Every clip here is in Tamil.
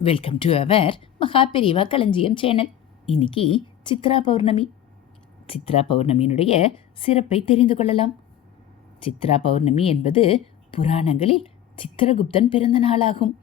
வெல்கம் டு அவர் மகா பெரியவா களஞ்சியம் சேனல் இன்னைக்கு சித்ரா பௌர்ணமி. சித்ரா பௌர்ணமியினுடைய சிறப்பை தெரிந்து கொள்ளலாம். சித்ரா பௌர்ணமி என்பது புராணங்களில் சித்திரகுப்தன் பிறந்த நாளாகும்.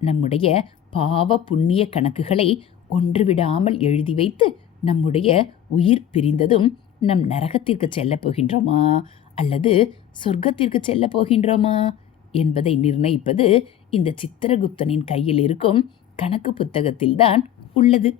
நம்முடைய பாவ புண்ணிய கணக்குகளை ஒன்றுவிடாமல் எழுதி வைத்து நம்முடைய உயிர் பிரிந்ததும் நம் நரகத்திற்கு செல்லப் போகின்றோமா? அல்லது சொர்க்கத்திற்கு செல்லப் போகின்றோமா? என்பதை நிர்ணயிப்பது இந்த சித்திரகுப்தனின் கையில் இருக்கும் கணக்கு புத்தகத்தில்தான் உள்ளது.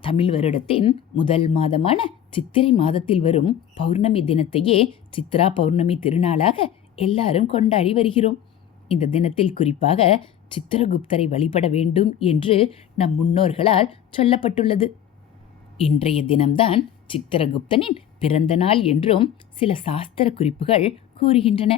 தமிழ் வருடத்தின் முதல் மாதமான சித்திரை மாதத்தில் வரும் பௌர்ணமி தினத்தையே சித்ரா பௌர்ணமி திருநாளாக எல்லாரும் கொண்டாடி வருகிறோம். இந்த தினத்தில் குறிப்பாக சித்திரகுப்தரை வழிபட வேண்டும் என்று நம் முன்னோர்களால் சொல்லப்பட்டுள்ளது. இன்றைய தினம்தான் சித்திரகுப்தனின் பிறந்த நாள் என்றும் சில சாஸ்திர குறிப்புகள் கூறுகின்றன.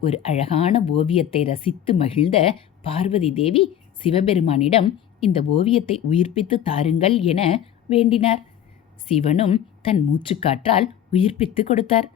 ஒரு அழகான ஓவியத்தை ரசித்து மகிழ்ந்த பார்வதி தேவி சிவபெருமானிடம் இந்த ஓவியத்தை உயிர்ப்பித்து தாருங்கள் என வேண்டினார். சிவனும் தன் மூச்சுக்காற்றால் உயிர்ப்பித்து கொடுத்தார்.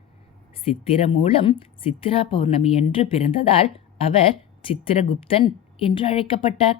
சித்திர மூலம் சித்திரா பௌர்ணமி என்று பிறந்ததால் அவர் சித்திரகுப்தன் என்று அழைக்கப்பட்டார்.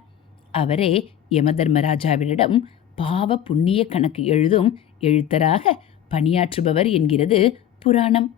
அவரே யமதர்மராஜாவிடம் பாவ புண்ணிய கணக்கு எழுதும் எழுத்தராக பணியாற்றுபவர் என்கிறது புராணம்.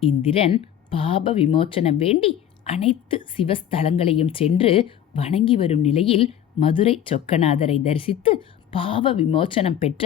இந்திரன் பாப விமோச்சனம் வேண்டி அனைத்து சிவஸ்தலங்களையும் சென்று வணங்கி வரும் நிலையில் மதுரை சொக்கநாதரை தரிசித்து பாவ விமோச்சனம் பெற்ற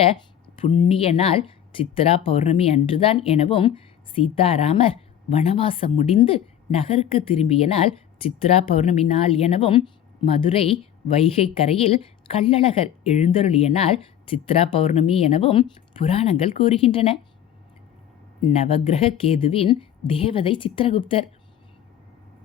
புண்ணிய நாள் சித்ரா பௌர்ணமி அன்றுதான் எனவும் சீதாராமர் வனவாசம் முடிந்து நகருக்கு திரும்பிய நாள் சித்ரா பௌர்ணமி நாள் எனவும் மதுரை வைகை கரையில் கள்ளழகர் எழுந்தருளிய நாள் சித்ரா பௌர்ணமி எனவும் புராணங்கள் கூறுகின்றன. நவக்கிரக கேதுவின் தேவதை சித்திரகுப்தர்.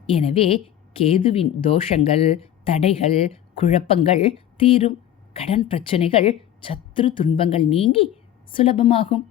எனவே கேதுவின் தோஷங்கள் தடைகள் குழப்பங்கள் தீரும். கடன் பிரச்சனைகள் சத்ரு துன்பங்கள் நீங்கி சுலபமாகும்.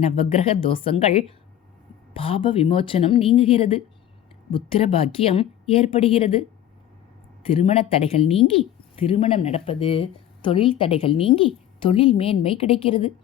நவக்கிரக தோஷங்கள் பாப விமோச்சனம் நீங்குகிறது. புத்திர பாக்கியம் ஏற்படுகிறது. திருமணத் தடைகள் நீங்கி திருமணம் நடப்பது தொழில் தடைகள் நீங்கி தொழில் மேன்மை கிடைக்கிறது.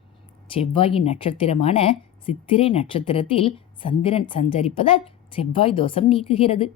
செவ்வாயின் நட்சத்திரமான சித்திரை நட்சத்திரத்தில் சந்திரன் சஞ்சரிப்பதால் செவ்வாய் தோஷம் நீக்குகிறது.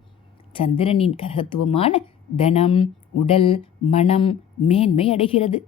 சந்திரனின் கரகத்துவமான தனம் உடல் மனம் மேன்மை அடைகிறது.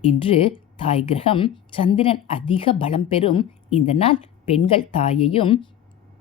இன்று தாய் கிரகம் சந்திரன் அதிக பலம் பெறும் இந்த நாள் பெண்கள் தாயையும்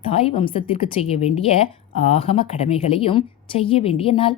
தாய் வம்சத்திற்கு செய்ய வேண்டிய ஆகம கடமைகளையும் செய்ய வேண்டிய நாள்.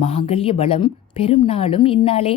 மாங்கல்ய பலம் பெரும் நாளும் இந்நாளே.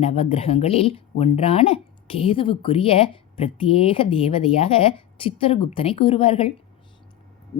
நவகிரகங்களில் ஒன்றான கேதுவுக்குரிய பிரத்யேக தேவதையாக சித்திரகுப்தனை கூறுவார்கள்.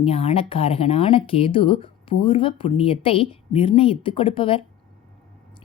ஞானக்காரகனான கேது பூர்வ புண்ணியத்தை நிர்ணயித்து கொடுப்பவர்.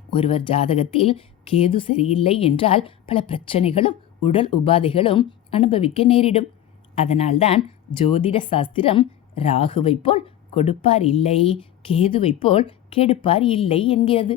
ஒருவர் ஜாதகத்தில் கேது சரியில்லை என்றால் பல பிரச்சனைகளும் உடல் உபாதைகளும் அனுபவிக்க நேரிடும். அதனால்தான் ஜோதிட சாஸ்திரம் ராகுவைப் போல் கொடுப்பார் இல்லை கேதுவைப் போல் கெடுப்பார் இல்லை என்கிறது.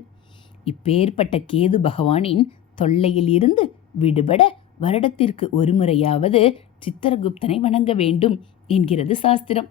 இப்பேற்பட்ட கேது பகவானின் தொல்லையில் இருந்து விடுபட வருடத்திற்கு ஒருமுறையாவது சித்திரகுப்தனை வணங்க வேண்டும் என்கிறது சாஸ்திரம்.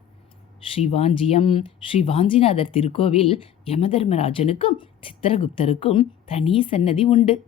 ஸ்ரீவாஞ்சியம் ஸ்ரீவாஞ்சிநாதர் திருக்கோவில் யமதர்மராஜனுக்கும் சித்திரகுப்தருக்கும் தனி சன்னதி உண்டு.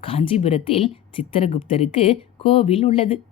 காஞ்சிபுரத்தில் சித்திரகுப்தருக்கு கோவில் உள்ளது.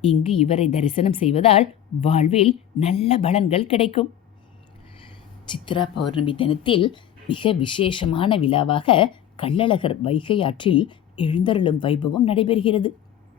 இங்கு இவரை தரிசனம் செய்வதால் வாழ்வில் நல்ல பலன்கள் கிடைக்கும். சித்ரா பௌர்ணமி தினத்தில் மிக விசேஷமான விழாவாக கள்ளழகர் வைகை ஆற்றில் எழுந்தருளும் வைபவம் நடைபெறுகிறது.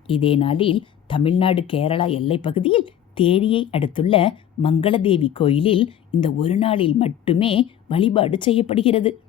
இதே நாளில் தமிழ்நாடு கேரளா எல்லைப் பகுதியில் தேனியை அடுத்துள்ள மங்களதேவி கோயிலில் இந்த ஒரு நாளில் மட்டுமே வழிபாடு செய்யப்படுகிறது.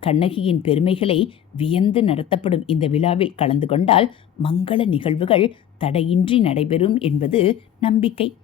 கண்ணகியின் பெருமைகளை வியந்து நடத்தப்படும் இந்த விழாவில் கலந்து கொண்டால் மங்கள நிகழ்வுகள் தடையின்றி நடைபெறும் என்பது நம்பிக்கை.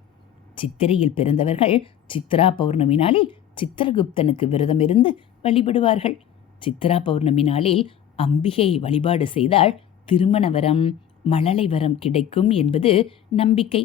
சித்திரையில் பிறந்தவர்கள் சித்ரா பௌர்ணமி நாளில் சித்திரகுப்தனுக்கு விரதமிருந்து வழிபடுவார்கள். சித்ரா பௌர்ணமி நாளில் அம்பிகையை வழிபாடு செய்தால் திருமண வரம் மழலை வரம் கிடைக்கும் என்பது நம்பிக்கை.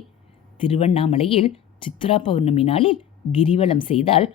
திருவண்ணாமலையில் சித்ரா பௌர்ணமி நாளில் கிரிவலம் செய்தால்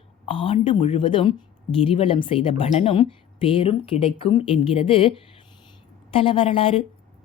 ஆண்டு முழுவதும் கிரிவலம் செய்த பலனும் பேரும் கிடைக்கும் என்கிறது தலவரலாறு.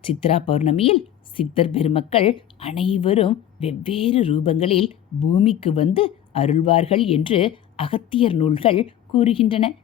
சித்ரா பௌர்ணமியில் சித்தர் பெருமக்கள் அனைவரும் வெவ்வேறு ரூபங்களில் பூமிக்கு வந்து அருள்வார்கள் என்று அகத்தியர் நூல்கள் கூறுகின்றன.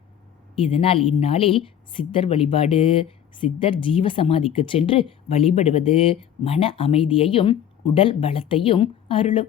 இதனால் இந்நாளில் சித்தர் வழிபாடு சித்தர் ஜீவசமாதிக்கு சென்று வழிபடுவது மன அமைதியையும் உடல் பலத்தையும் அருளும்.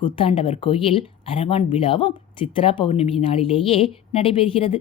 கூத்தாண்டவர் கோயில் அரவான் விழாவும் சித்ரா பௌர்ணமி நாளிலேயே நடைபெறுகிறது.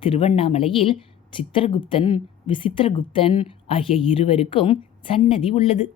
திருவண்ணாமலையில் சித்திரகுப்தன் விசித்திரகுப்தன் ஆகிய இருவருக்கும் சன்னதி உள்ளது.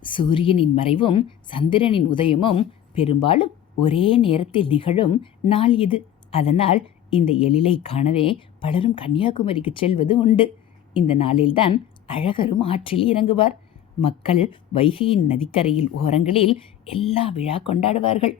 சூரியனின் மறைவும் சந்திரனின் உதயமும் பெரும்பாலும் ஒரே நேரத்தில் நிகழும் நாள் இது. அதனால் இந்த எழிலை காணவே பலரும் கன்னியாகுமரிக்கு செல்வது உண்டு. இந்த நாளில்தான் அழகரும் ஆற்றில் இறங்குவார். மக்கள் வைகையின் நதிக்கரையில் ஓரங்களில் எல்லா விழா கொண்டாடுவார்கள்.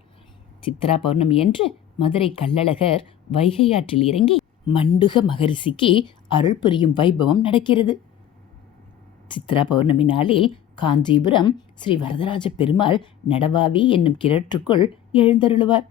சித்ரா பௌர்ணமி என்று மதுரை கள்ளழகர் வைகை ஆற்றில் இறங்கி மண்டுக மகரிஷிக்கு அருள் புரியும் வைபவம் நடக்கிறது. சித்ரா பௌர்ணமி நாளில் காஞ்சிபுரம் ஸ்ரீ வரதராஜ பெருமாள் நடவாவி என்னும் கிணற்றுக்குள் எழுந்தருளுவார்.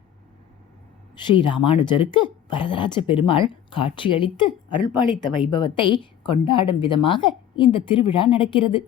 ஸ்ரீ ராமானுஜருக்கு வரதராஜ பெருமாள் காட்சியளித்து அருள்பாலித்த வைபவத்தை கொண்டாடும் விதமாக இந்த திருவிழா நடக்கிறது.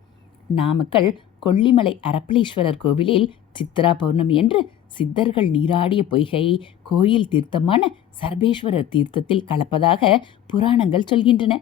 நாமக்கல் கொல்லிமலை அரப்பளீஸ்வரர் கோவிலில் சித்ரா பௌர்ணமி என்று சித்தர்கள் நீராடிய பொய்கை கோயில் தீர்த்தமான சர்வேஸ்வரர் தீர்த்தத்தில் கலப்பதாக புராணங்கள் சொல்கின்றன.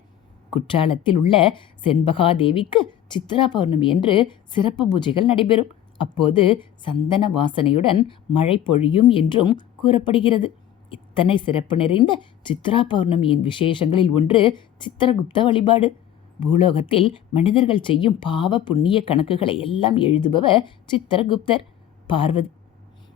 குற்றாலத்தில் உள்ள செண்பகாதேவிக்கு சித்ரா பௌர்ணமி என்று சிறப்பு பூஜைகள் நடைபெறும். அப்போது சந்தன வாசனையுடன் மழை பொழியும் என்றும் கூறப்படுகிறது. இத்தனை சிறப்பு நிறைந்த சித்ரா பௌர்ணமியின் விசேஷங்களில் ஒன்று சித்திரகுப்த வழிபாடு. பூலோகத்தில் மனிதர்கள் செய்யும் பாவ புண்ணிய கணக்குகளை எல்லாம் எழுதுபவர் சித்திரகுப்தர். பார்வதி.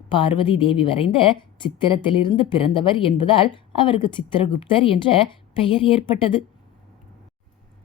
பார்வதி தேவி வரைந்த சித்திரத்திலிருந்து பிறந்தவர் என்பதால் அவருக்கு சித்திரகுப்தர் என்ற பெயர் ஏற்பட்டது.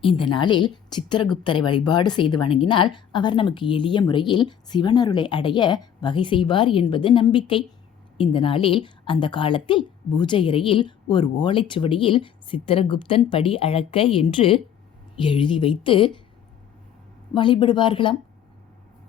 இந்த நாளில் சித்திரகுப்தரை வழிபாடு செய்து வணங்கினால் அவர் நமக்கு எளிய முறையில் சிவனருளை அடைய வகை செய்வார் என்பது நம்பிக்கை. இந்த நாளில் அந்த காலத்தில் பூஜை அறையில் ஒரு ஓலைச்சுவடியில் சித்திரகுப்தன் படி அழக்க என்று எழுதி வைத்து வழிபடுவார்களாம்.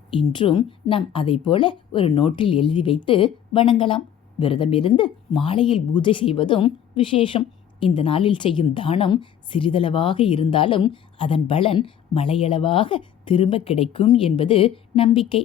இன்றும் நாம் அதைப் போல ஒரு நோட்டில் எழுதி வைத்து வணங்கலாம். விரதமிருந்து மாலையில் பூஜை செய்வதும் விசேஷம். இந்த நாளில் செய்யும் தானம் சிறிதளவாக இருந்தாலும் அதன் பலன் மலையளவாக திரும்ப கிடைக்கும் என்பது நம்பிக்கை.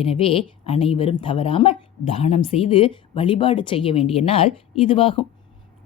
எனவே அனைவரும் தவறாமல் தானம் செய்து வழிபாடு செய்ய வேண்டிய நாள் இதுவாகும்.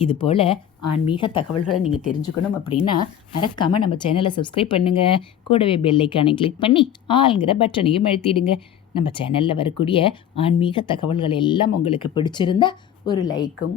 இதுபோல் ஆன்மீக தகவல்களை நீங்கள் தெரிஞ்சுக்கணும் அப்படின்னா மறக்காமல் நம்ம சேனலை சப்ஸ்கிரைப் பண்ணுங்கள் கூடவே பெல்லைக்கானை கிளிக் பண்ணி ஆளுங்கிற பட்டனையும் அழுத்திடுங்க. நம்ம சேனலில் வரக்கூடிய ஆன்மீக தகவல்கள் எல்லாம் உங்களுக்கு பிடிச்சிருந்தா ஒரு லைக்கும்